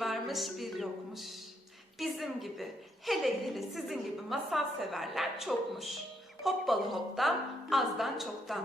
Bir varmış bir yokmuş. Bizim gibi, hele hele sizin gibi masal severler çokmuş. Hoppalı hoptan, azdan çoktan.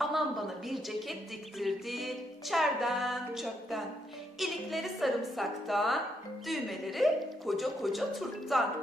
Aman bana bir ceket diktirdi, çerden çöpten. İlikleri sarımsaktan, düğmeleri koca koca turptan.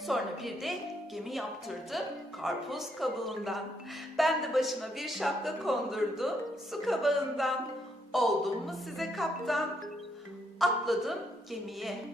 Sonra bir de gemi yaptırdı karpuz kabuğundan. Ben de başıma bir şapka kondurdum su kabağından. Oldum mu size kaptan? Atladım gemiye.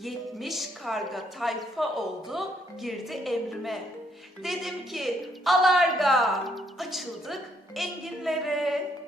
Yetmiş karga tayfa oldu girdi emrime. Dedim ki alarga açıldık enginlere.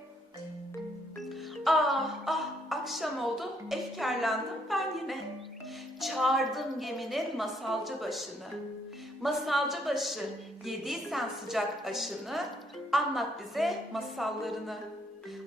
Ah ah akşam oldu efkarlandım ben yine. Çağırdım geminin masalcı başını. Masalcı başı yediysen sıcak aşını anlat bize masallarını.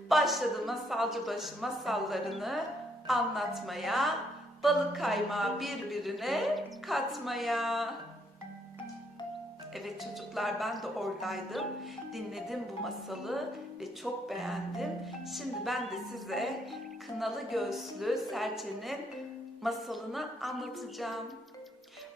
Başladı masalcı başı masallarını anlatmaya, balık kaymağı birbirine katmaya. Evet çocuklar ben de oradaydım. Dinledim bu masalı ve çok beğendim. Şimdi ben de size Kınalı Göğüslü Serçe'nin masalını anlatacağım.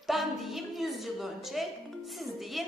Ben diyeyim 100 yıl önce, siz deyin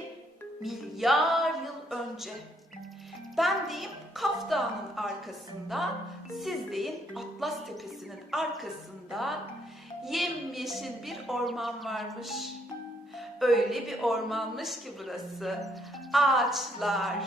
milyar yıl önce. Ben diyeyim Kaf Dağı'nın arkasında, siz deyin Atlas Tepesi'nin arkasında yemyeşil bir orman varmış. Öyle bir ormanmış ki burası. Ağaçlar,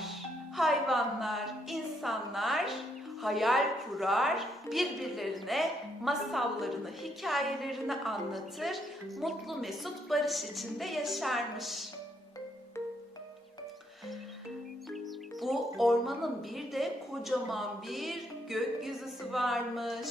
hayvanlar, insanlar hayal kurar, birbirlerine masallarını, hikayelerini anlatır, mutlu mesut barış içinde yaşarmış. Bu ormanın bir de kocaman bir gökyüzüsü varmış.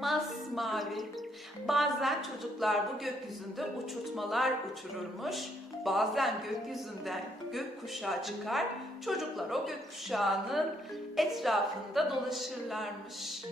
Masmavi. Bazen çocuklar bu gökyüzünde uçurtmalar uçururmuş. Bazen gökyüzünden gökkuşağı çıkar. Çocuklar o gökkuşağının etrafında dolaşırlarmış.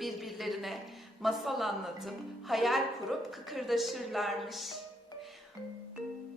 Birbirlerine masal anlatıp hayal kurup kıkırdaşırlarmış.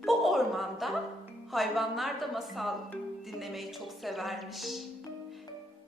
Bu ormanda hayvanlar da masal dinlemeyi çok severmiş.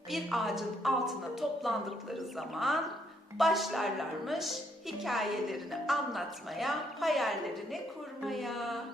Bir ağacın altına toplandıkları zaman başlarlarmış hikayelerini anlatmaya, hayallerini kurmaya.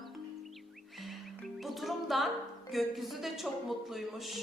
Bu durumdan gökyüzü de çok mutluymuş.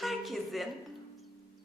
Herkesin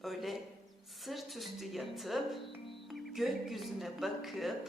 öyle sırt üstü yatıp gökyüzüne bakıp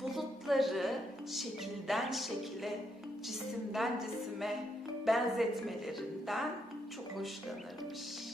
bulutları şekilden şekile, cisimden cisime benzetmelerinden çok hoşlanırmış.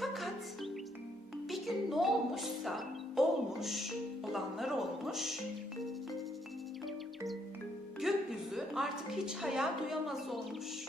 Fakat bir gün ne olmuşsa olmuş, olanlar olmuş. Gökyüzü artık hiç hayal duyamaz olmuş.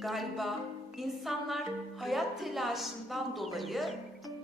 Galiba insanlar hayat telaşından dolayı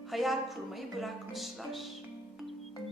hayal kurmayı bırakmışlar.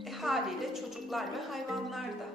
E haliyle çocuklar ve hayvanlar da.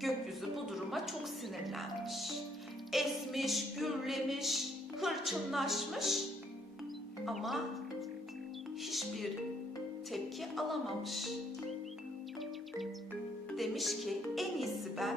Gökyüzü bu duruma çok sinirlenmiş. Esmiş, gürlemiş, hırçınlaşmış ama hiçbir tepki alamamış. Demiş ki en iyisi ben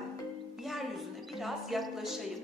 yeryüzüne biraz yaklaşayım.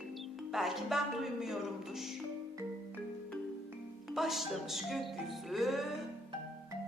Belki ben duymuyorumdur. Başlamış gökyüzü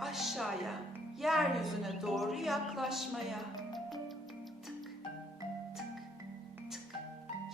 aşağıya, yeryüzüne doğru yaklaşmaya. Tık, tık, tık.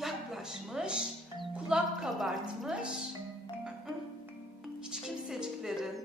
Yaklaşmış, kulak kabartmış. Hiç kimseciklerin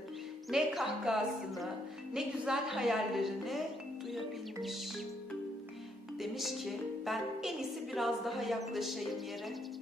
ne kahkahasını, ne güzel hayallerini duyabilmiş. Demiş ki ben en iyisi biraz daha yaklaşayım yere.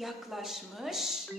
Yaklaşmış.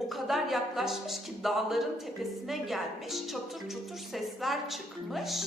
O kadar yaklaşmış ki dağların tepesine gelmiş. Çatır çutur sesler çıkmış.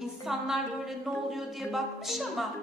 İnsanlar böyle ne oluyor diye bakmış ama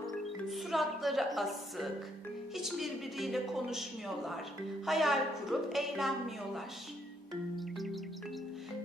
suratları asık. Hiç birbiriyle konuşmuyorlar. Hayal kurup eğlenmiyorlar.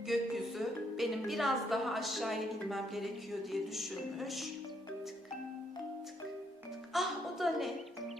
Gökyüzü benim biraz daha aşağıya inmem gerekiyor diye düşünmüş.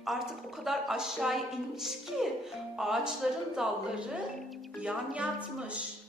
Artık o kadar aşağıya inmiş ki ağaçların dalları yan yatmış.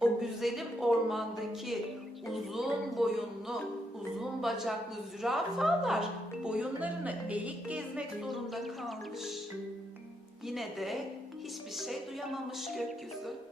O güzelim ormandaki uzun boyunlu, uzun bacaklı zürafalar boyunlarını eğik gezmek zorunda kalmış. Yine de hiçbir şey duyamamış gökyüzü.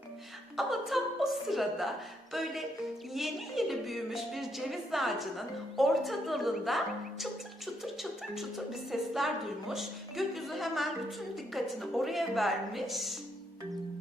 Ama tam o sırada böyle yeni yeni büyümüş bir ceviz ağacının orta dalında çıtır çıtır çıtır çıtır bir sesler duymuş. Gökyüzü hemen bütün dikkatini oraya vermiş.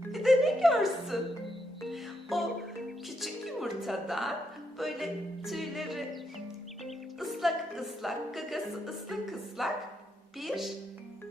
Bir de ne görsün? O küçük yumurtadan böyle tüyleri ıslak ıslak, gagası ıslak ıslak bir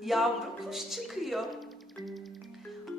yavru kuş çıkıyor.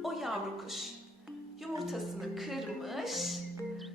O yavru kuş yumurtasını kırmış,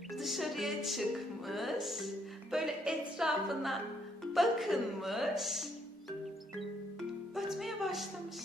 dışarıya çıkmış, böyle etrafına bakınmış, ötmeye başlamış.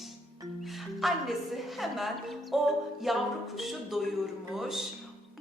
Annesi hemen o yavru kuşu doyurmuş,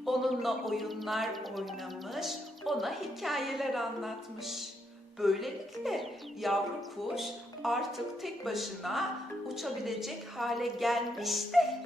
onunla oyunlar oynamış, ona hikayeler anlatmış. Böylelikle yavru kuş artık tek başına uçabilecek hale gelmiş de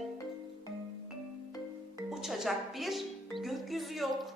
uçacak bir gökyüzü yok.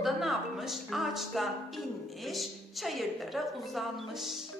O da ne yapmış? Ağaçtan inmiş, çayırlara uzanmış.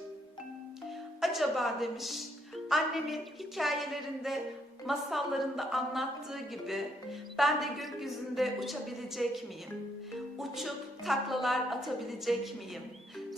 Acaba demiş, annemin hikayelerinde, masallarında anlattığı gibi ben de gökyüzünde uçabilecek miyim? Uçup taklalar atabilecek miyim?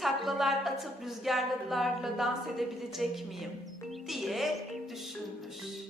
Taklalar atıp rüzgarlarla dans edebilecek miyim? diye düşünmüş.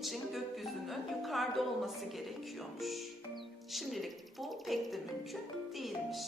İçin gökyüzünün yukarıda olması gerekiyormuş. Şimdilik bu pek de mümkün değilmiş.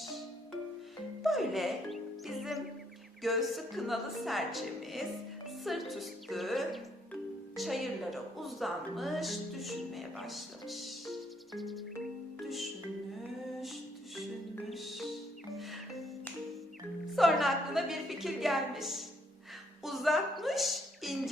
Böyle bizim göğsü kınalı serçemiz sırt üstü çayırlara uzanmış düşünmeye başlamış.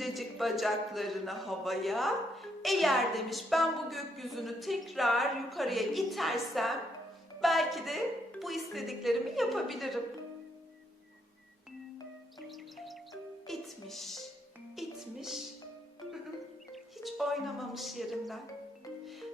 İncecik bacaklarını havaya. Eğer demiş ben bu gökyüzünü tekrar yukarıya itersem belki de bu istediklerimi yapabilirim. İtmiş, itmiş. Hiç oynamamış yerinden.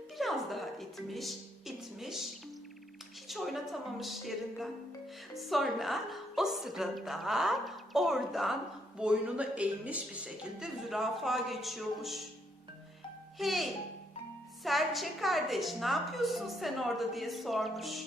Biraz daha itmiş, itmiş. Hiç oynatamamış yerinden. Sonra o sırada oradan boynunu eğmiş bir şekilde zürafa geçiyormuş. Hey, serçe kardeş ne yapıyorsun sen orada diye sormuş.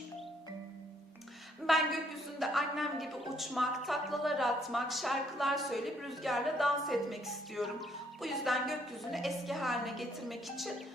Ben gökyüzünde annem gibi uçmak, taklalar atmak, şarkılar söyleyip rüzgarla dans etmek istiyorum. Bu yüzden gökyüzünü eski haline getirmek için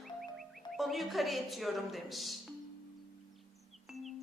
onu yukarı itiyorum demiş.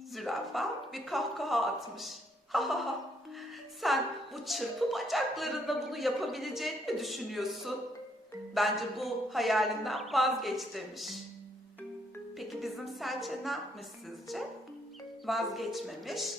Zürafa bir kahkaha atmış. Ha ha ha. Sen bu çırpı bacaklarında bunu yapabileceğini mi düşünüyorsun? Bence bu hayalinden vazgeç demiş. Peki bizim serçe ne yapmış sizce? Vazgeçmemiş,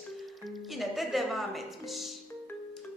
yine de devam etmiş.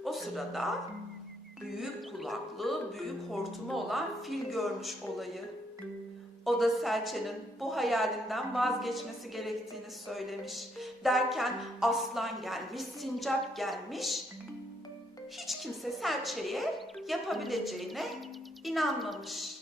O sırada büyük kulaklı, büyük hortumu olan fil görmüş olayı. O da serçenin bu hayalinden vazgeçmesi gerektiğini söylemiş. Derken aslan gelmiş, sincap gelmiş. Hiç kimse serçeye yapabileceğine inanmamış.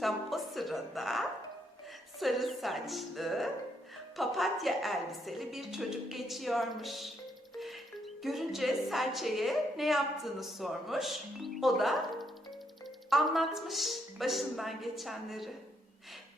Tam o sırada sarı saçlı, papatya elbiseli bir çocuk geçiyormuş. Görünce serçeye ne yaptığını sormuş. O da anlatmış başından geçenleri.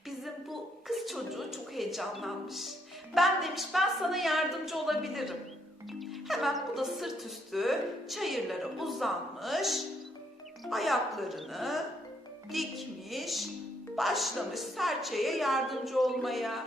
Bizim bu kız çocuğu çok heyecanlanmış. Ben demiş ben sana yardımcı olabilirim. Hemen bu da sırt üstü çayırlara uzanmış, ayaklarını dikmiş, başlamış serçeye yardımcı olmaya.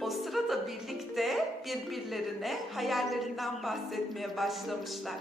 O sırada birlikte birbirlerine hayallerinden bahsetmeye başlamışlar.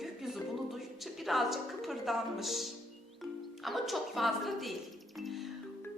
Gökyüzü bunu duyunca birazcık kıpırdanmış. Ama çok fazla değil.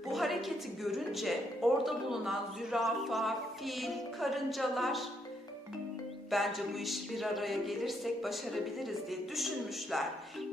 Bu hareketi görünce orada bulunan zürafa, fil, karıncalar bence bu işi bir araya gelirsek başarabiliriz diye düşünmüşler.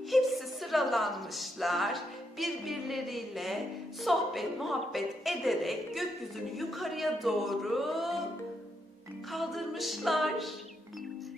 Hepsi sıralanmışlar. Birbirleriyle sohbet, muhabbet ederek gökyüzünü yukarıya doğru kaldırmışlar.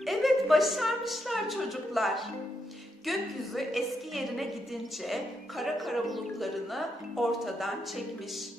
Evet, başarmışlar çocuklar. Gökyüzü eski yerine gidince kara kara bulutlarını ortadan çekmiş.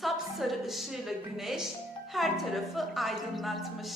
Sapsarı ışığıyla güneş her tarafı aydınlatmış.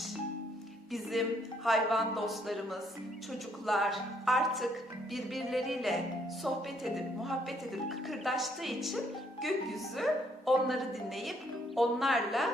Bizim hayvan dostlarımız, çocuklar artık birbirleriyle sohbet edip, muhabbet edip kıkırdaştığı için gökyüzü onları dinleyip onlarla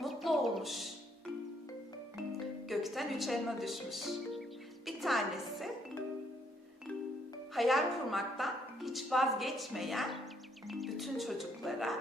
mutlu olmuş. Gökten üç elma düşmüş. Bir tanesi hayal kurmaktan hiç vazgeçmeyen bütün çocuklara,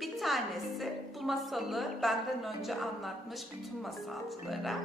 bir tanesi bu masalı benden önce anlatmış bütün masalcılara,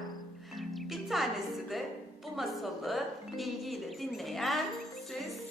bir tanesi de bu masalı ilgiyle dinleyen siz